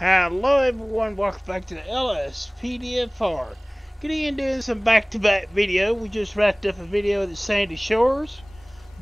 Hello everyone, welcome back to the LSPDFR. Getting into some back-to-back -back video. We just wrapped up a video of the Sandy Shores.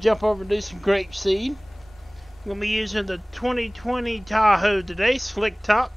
Jump over and do some Grapeseed. I'm going to be using the 2020 Tahoe today, slick top.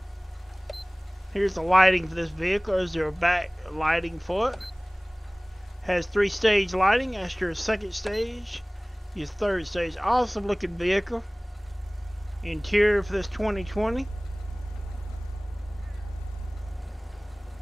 Here's the lighting for this vehicle. Is there a back lighting for it? Has three stage lighting. That's your second stage. Your third stage. Awesome looking vehicle. Interior for this 2020.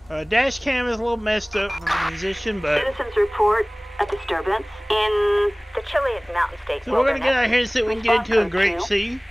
Uh, dash cam is a little messed up from the position, but... Citizens report a disturbance in the Chiliad Mountain State So we're going to get out here and see if we can get into a Grapeseed.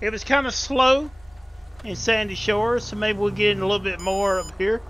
It was kind of slow in Sandy Shores, so maybe we'll get in a little bit more up here.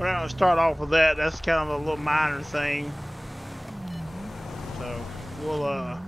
We're not going to start off with that. That's kind of a little minor thing. So, we'll, uh...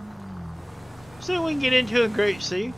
See if we can get into a Grapeseed.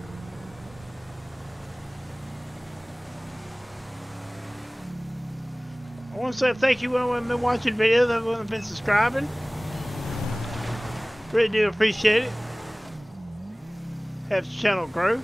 I want to say thank you everyone who's been watching videos, everyone who's been subscribing. Really do appreciate it. Helps the channel grow.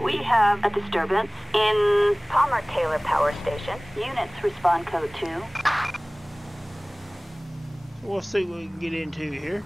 We have a disturbance in Palmer Taylor Power Station. Units respond code 2. We'll see what we can get into here.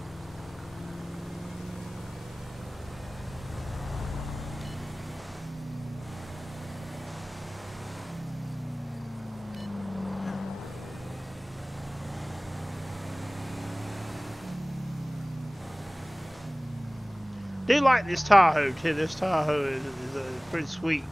Do like this Tahoe too. This Tahoe is, is uh, pretty sweet.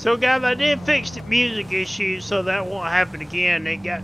So guys, I did fix the music issue so that won't happen again. It got,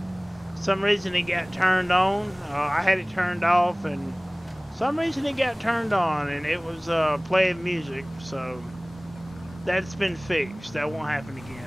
some reason it got turned on. Uh, I had it turned off and some reason it got turned on and it was uh, playing music. So that's been fixed. That won't happen again.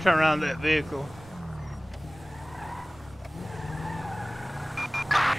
Gonna turn around that vehicle.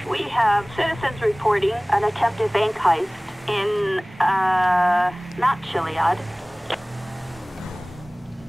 We have citizens reporting an attempted bank heist in, uh, not Chiliad.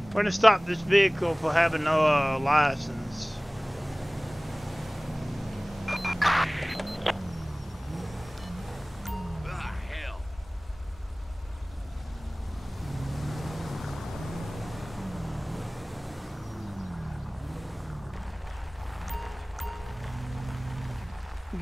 We're gonna stop this vehicle for having no uh, license.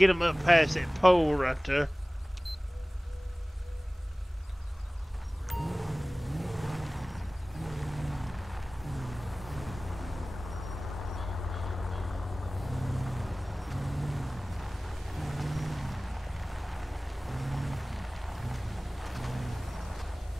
Get them up past that pole right there.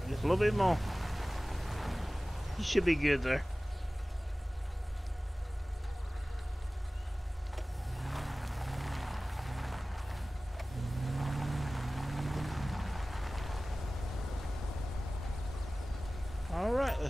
Just a little bit more. You should be good there.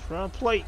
Run a plate.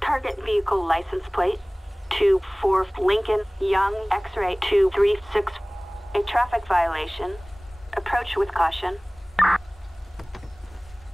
Target vehicle license plate. 24 Lincoln Young X-ray 236. A traffic violation. Approach with caution.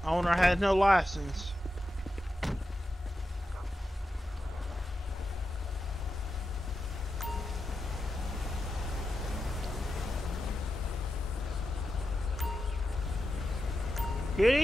Owner has no license.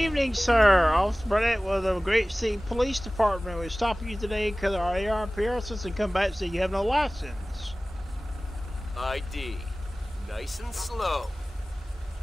Evening, sir. Officer Burnett with the Grapeseed Police Department. We stop you today because our ARPR and come back and say you have no license. ID. Nice and slow.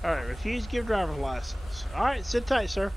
Alright, refuse to give driver's license. Alright, sit tight, sir.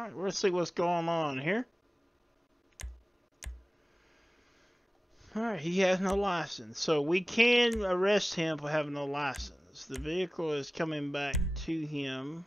Alright, let's see what's going on here. Alright, he has no license. So we can arrest him for having no license. The vehicle is coming back to him.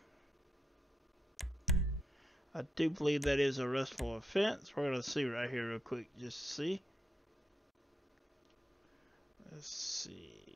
I do believe that is a arrestable offense. We're going to see right here real quick just to see. Let's see.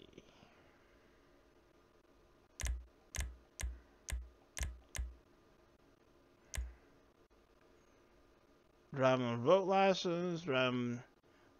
Driving a boat license, driving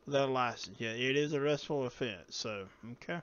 without a license. Yeah, it is a restful offense, so, okay.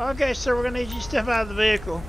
Okay, sir, we're gonna need you to step out of the vehicle.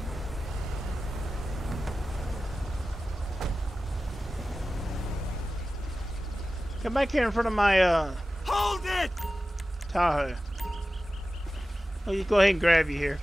Come back here in front of my, uh... Hold it! Tahoe. Well, you go ahead and grab you here.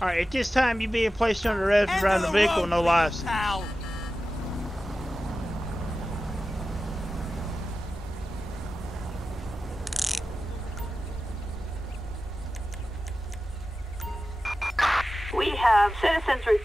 Alright, at this time, you're being placed under arrest for driving the vehicle with no license. Pal.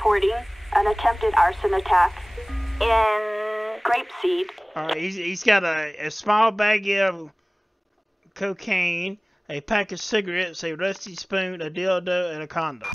Reporting an attempted arson attack in Grapeseed. Alright, he's, he's got a, a small baggie of cocaine, a pack of cigarettes, a rusty spoon, a dildo, and a condom.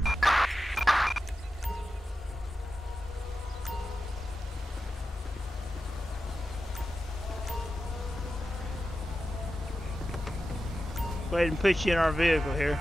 Go ahead and put you in our vehicle here.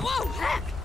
Whoa, heck!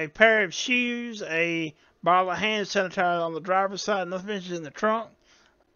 A pair of shoes, a bottle of hand sanitizer on the driver's side, nothing mentioned in the trunk.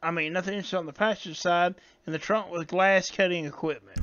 I mean, nothing mentioned on the passenger side, in the trunk with glass cutting equipment.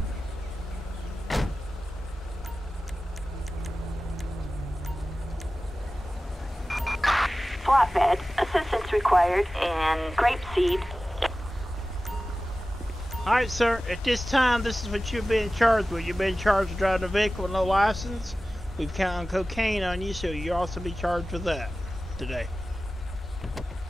Flatbed, assistance required and grape seed. Alright, sir, at this time, this is what you're being charged with. You've been charged with driving a vehicle with no license. We've counted cocaine on you, so you'll also be charged with that today.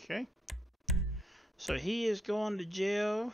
Okay. So he is going to jail.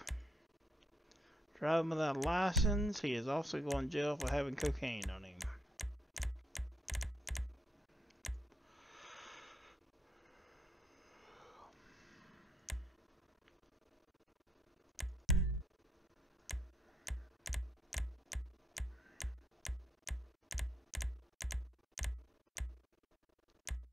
Driving without a license. He is also going to jail for having cocaine on him.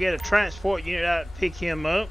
Get a transport unit out to pick him up.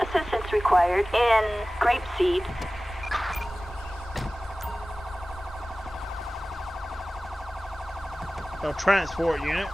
Assistance required in Grapeseed. A transport unit.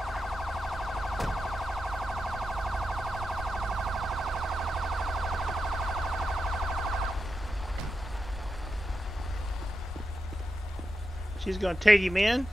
She's gonna take him in.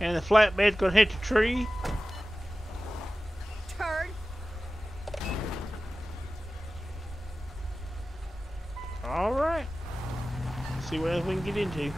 And the flatbed's gonna hit the tree. Turd. Alright. See what else we can get into.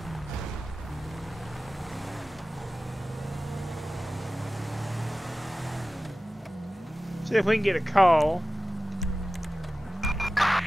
See if we can get a call.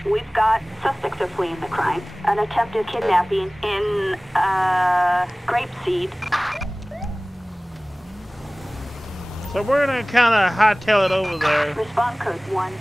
We've got suspects are fleeing the crime. An attempted kidnapping in, uh, Grapeseed. So we're gonna kinda hightail it over there. Respond code 1.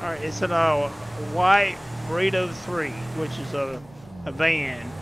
Alright, it's in a white Burrito 3, which is a, a van.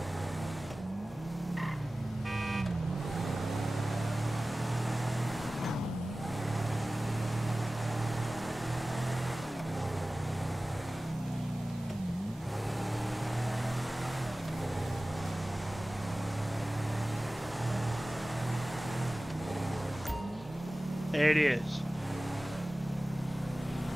There it is.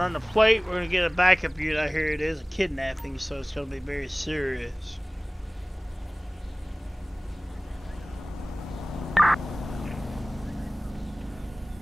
Running a plate. We're going to get a backup unit out here. It is a kidnapping, so it's going to be very serious.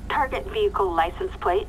Target vehicle license plate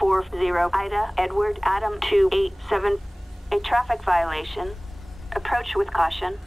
40 Ida Edward Adam 287. A traffic violation. Approach with caution.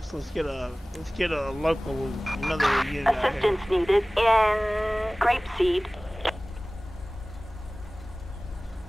So let's get a let's get a local another unit. Assistance needed in Grapeseed.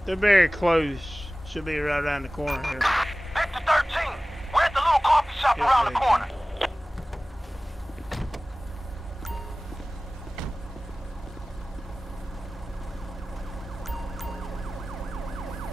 They're very close. Should be right around the corner here. Victor 13, we're at the little coffee shop around the corner.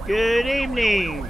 Good evening.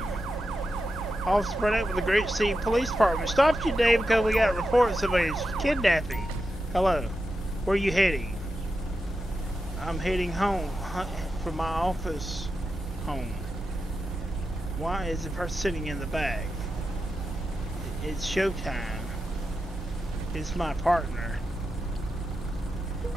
Officer Burnett with the Grapeseed Police Department. Stopped you today because we got reports of a kidnapping. Hello. Where are you heading? I'm heading home from my office home. Why is the person sitting in the back? It's showtime. It's my partner.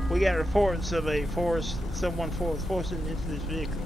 We got reports of a force, someone for- forcing into this vehicle.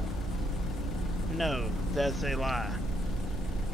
No, that's a lie.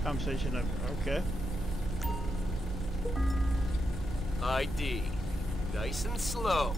Conversation over. Okay. ID. Nice and slow.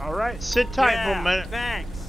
All right. Sit tight for a minute. Thanks.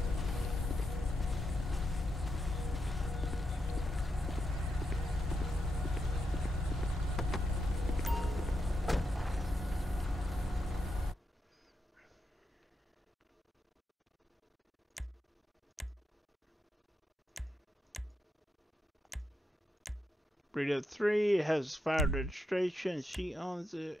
Burrito 3 has fire registration. She owns it.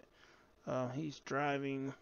Uh, he's driving.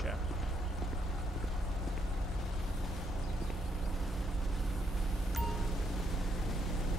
Okay.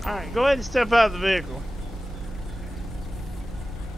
Alright, go ahead and step out of the vehicle.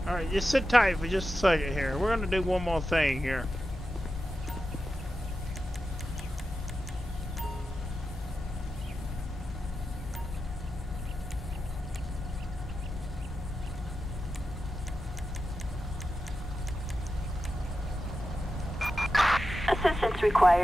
Alright, just sit tight for just a second here. We're going to do one more thing here.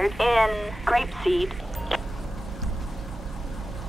Required in Grapeseed.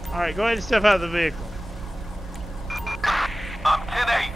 Alright, go ahead and step out of the vehicle. I'm 10-8.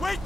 Wait!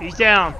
He's down.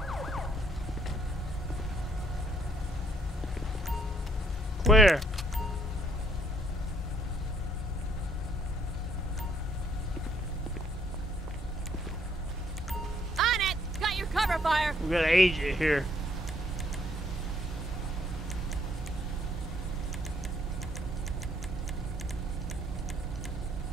Got your fire! We got an agent here.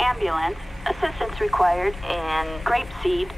Ambulance. Assistance required in Grapeseed.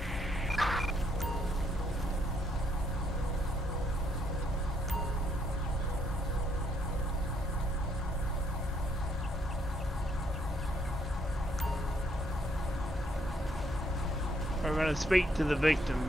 Gonna speak to the victim.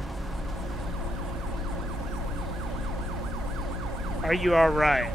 Are you alright?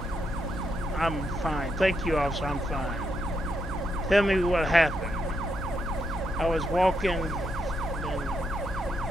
I'm fine. Thank you, officer. I'm fine. Tell me what happened. I was walking and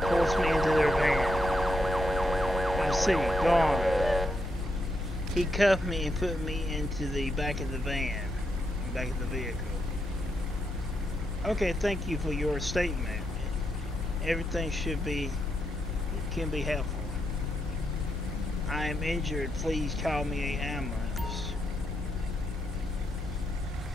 forced me into their van. I see. Go on. He cuffed me and put me into the back of the van, back of the vehicle. Okay, thank you for your statement everything should be, can be helpful. I am injured, please call me an ambulance.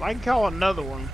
I can call another one.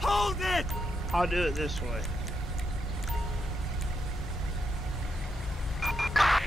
Hold it! I'll do it this way.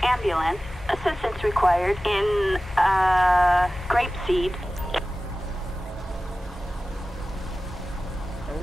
Ambulance, assistance required in, uh, grape seed.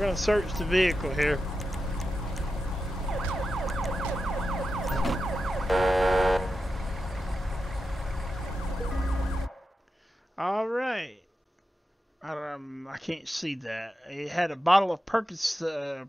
Gonna search the vehicle here. All right. I, um, I can't see that. It had a bottle of Perkins uh,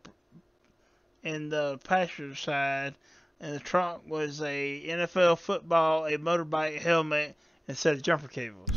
in the passenger side, and the trunk was a NFL football, a motorbike helmet, and a set of jumper cables.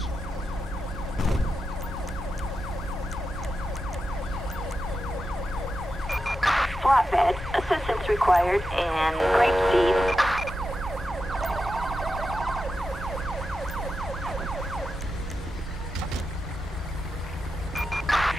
Flatbed. Assistance required in Grapeseed.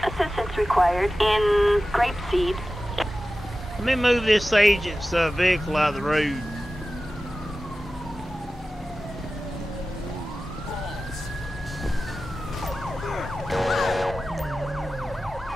Assistance required in grape seed. Let me move this agent's uh, vehicle out of the road.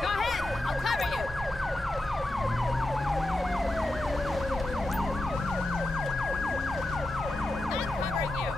Go ahead. I'll cover you. I'm covering you.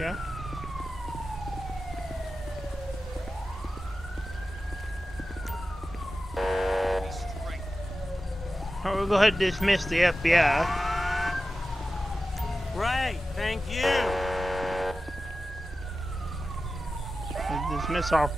Okay. Be straight. All right, we'll go ahead and dismiss the FBI. Great, thank you. We'll dismiss our.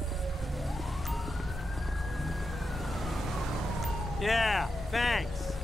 Yeah, thanks.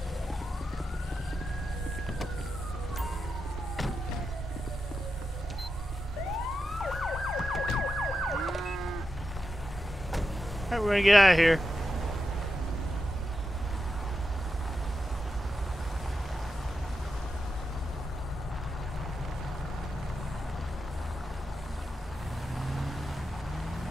All right, we're gonna get out of here.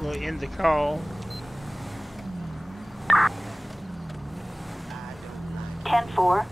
We'll end the call. Ten four.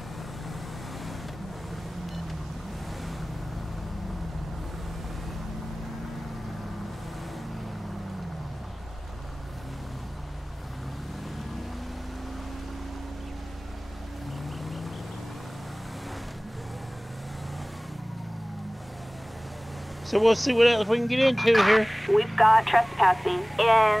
So we'll see what else we can get into here. We've got trespassing in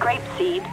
Grapeseed.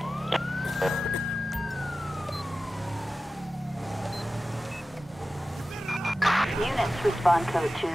Units respond code 2.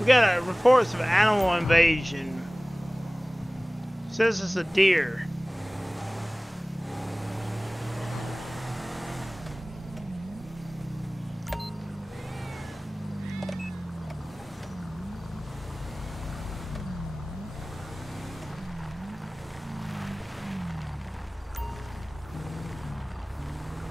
We got uh, reports of animal invasion. Says it's a deer.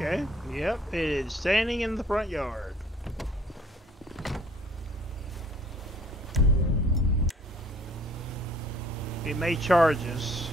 Okay. Yep, it is standing in the front yard. It may charge us.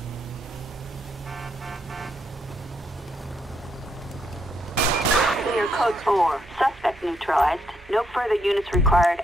Clear code 4. Suspect neutralized. No further units required.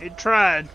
It tried.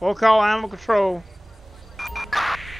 We'll call animal control.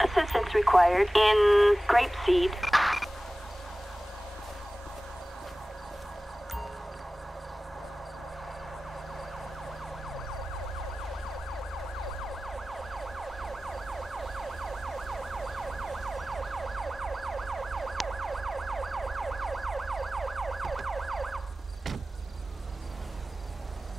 Assistance required in Grapeseed.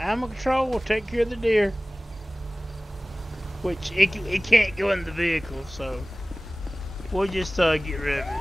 Animal control will take care of the deer. Which it, it can't go in the vehicle, so we'll just uh, get rid of it.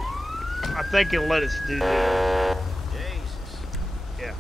I think it'll let us do that. Jesus.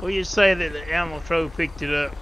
We'll just say that the animal control picked it up.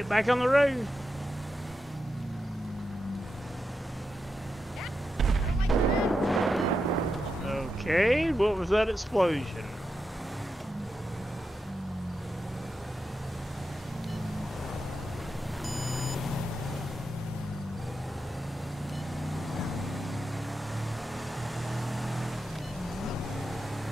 Get back on the road. Okay, what was that explosion?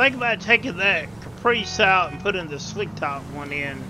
Think about taking that Caprice out and putting the slick top one in.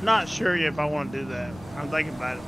Not sure if I want to do that. I'm thinking about it.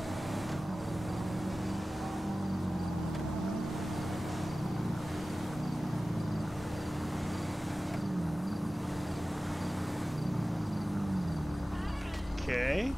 Okay.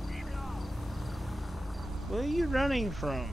Where are you running from?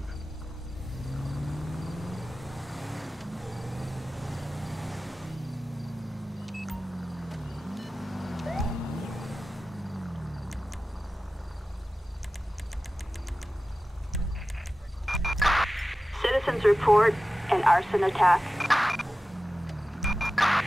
Citizens report an arson attack.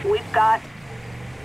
We've got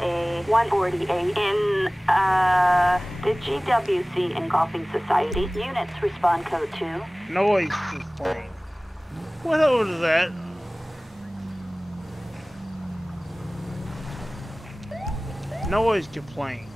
a 148 in uh, the GWC and Golfing Society. Units respond code 2. Noise complaint. What was that? Noise complaint.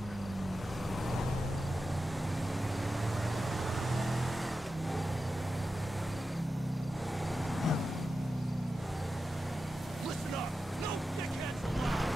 Listen up. No dickheads allowed.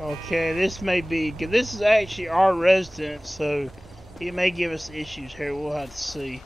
Okay, this may be. This is actually our residence, so it may give us issues here. We'll have to see.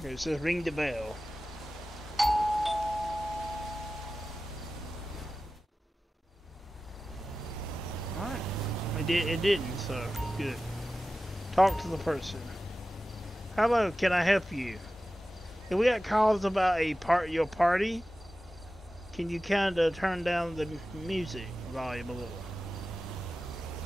Okay, it says ring the bell. Alright. It, did, it didn't, so good. Talk to the person. Hello, can I help you? We got calls about a part your party, can you kind of turn down the music volume a little?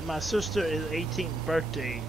My sister is 18th birthday.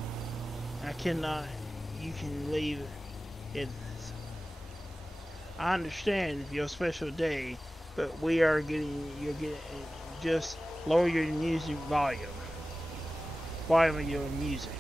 I cannot. You can leave it. I understand your special day, but we are getting. You're getting. Just lower your music volume. Volume of your music.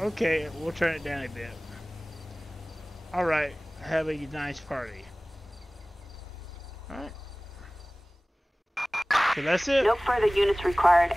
Okay, we'll turn it down a bit. Alright, have a nice party. Alright. So that's it. No further units required.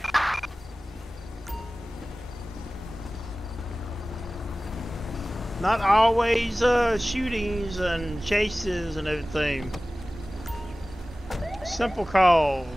Not always uh, shootings and chases and everything. Simple calls.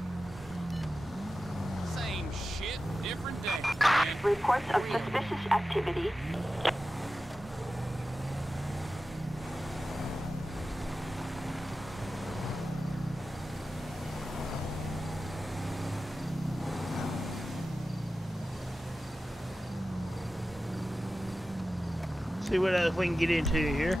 See what else we can get into here.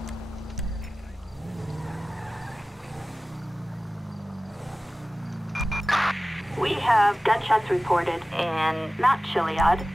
We have gunshots reported in Mount Chiliad.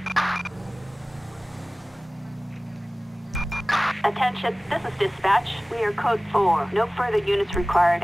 Attention, this is dispatch. We are code 4. No further units required.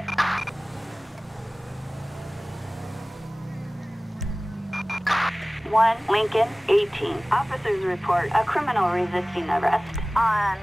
One Lincoln 18. Officers report a criminal resisting arrest on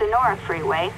Senora Freeway.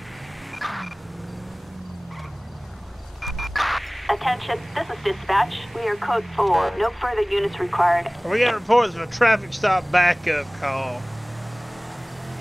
Attention, this is dispatch. We are code 4. No further units required. We got reports of a traffic stop backup call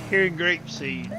here in Grapeseed.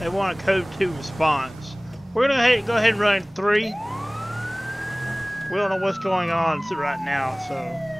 They want a code 2 response. We're gonna go ahead and run 3. We don't know what's going on right now, so.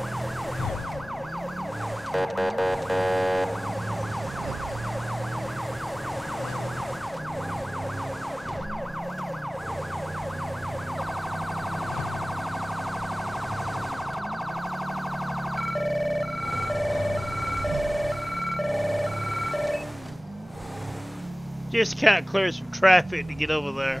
Just of clear some traffic to get over there.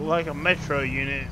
Like a metro unit.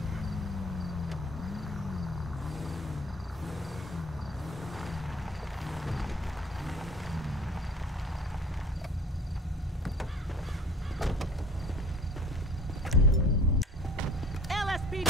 LSPD.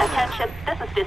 Attention, this is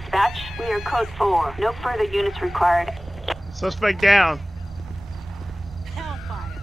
dispatch. Code 4. No further units required. Suspect down. Hellfire.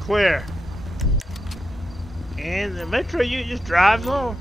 Clear. And the metro unit just drives on.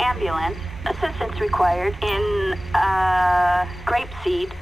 Ambulance. Assistance required in, uh, Grapeseed.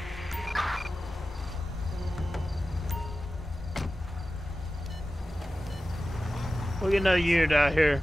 We get another unit out here.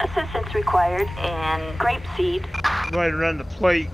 Assistance required in Grapeseed. Go ahead and run the plate.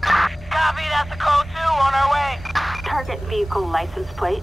Copy, that's a code 2 on our way. Target vehicle license plate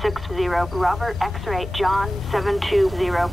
60 Robert X-ray John 720.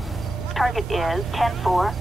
Target is 104.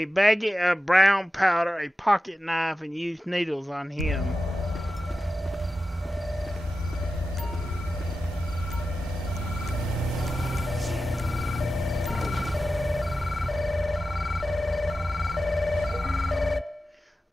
A baggie of brown powder, a pocket knife, and used needles on him.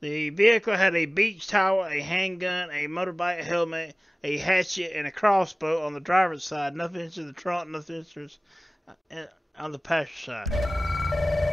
The vehicle had a beach towel, a handgun, a motorbike helmet, a hatchet, and a crossbow on the driver's side. Nothing in the trunk, nothing uh, on the passenger side.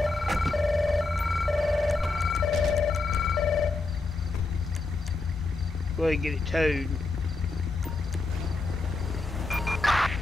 Go ahead and get it towed.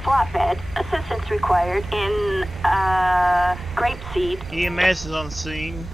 Flatbed. Assistance required in, uh, grape seed. EMS is on scene.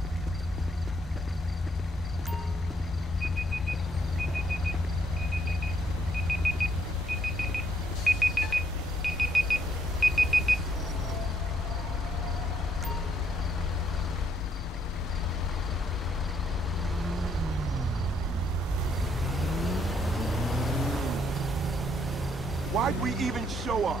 Why'd we even show up?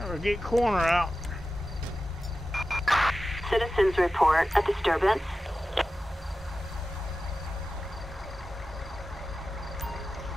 Alright, get corner out. Citizens report a disturbance.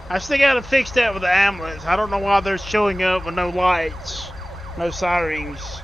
I still gotta fix that with the ambulance. I don't know why they're showing up with no lights, no sirens.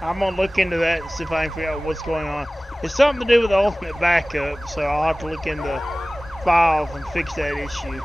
I'm gonna look into that and see if I can figure out what's going on. It's something to do with the ultimate backup, so I'll have to look into files and fix that issue.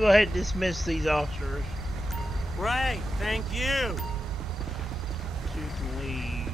We'll go ahead and dismiss these officers. Great, thank. You can leave.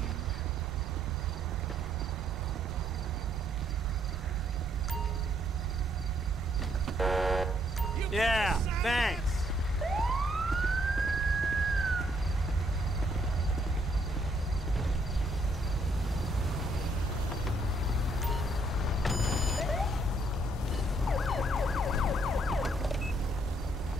Yeah, thanks.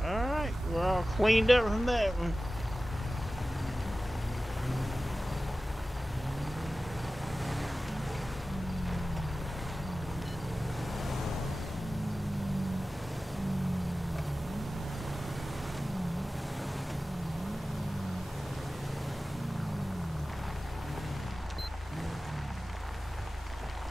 Alright, we're all cleaned up from that one.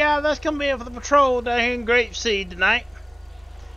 Guys, that's going to be it for the patrol down here in Grapeseed tonight.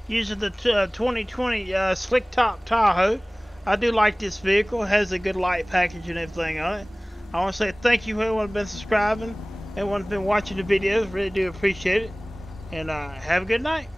Using the uh, 2020 uh, Slick Top Tahoe. I do like this vehicle. It has a good light package and everything on it. I want to say thank you for everyone who's been subscribing. Everyone who's been watching the videos. Really do appreciate it. And uh, have a good night.